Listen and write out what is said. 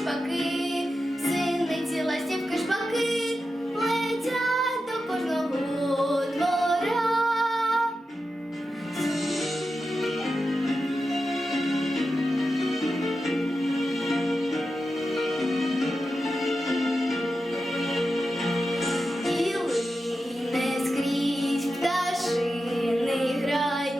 шпаки.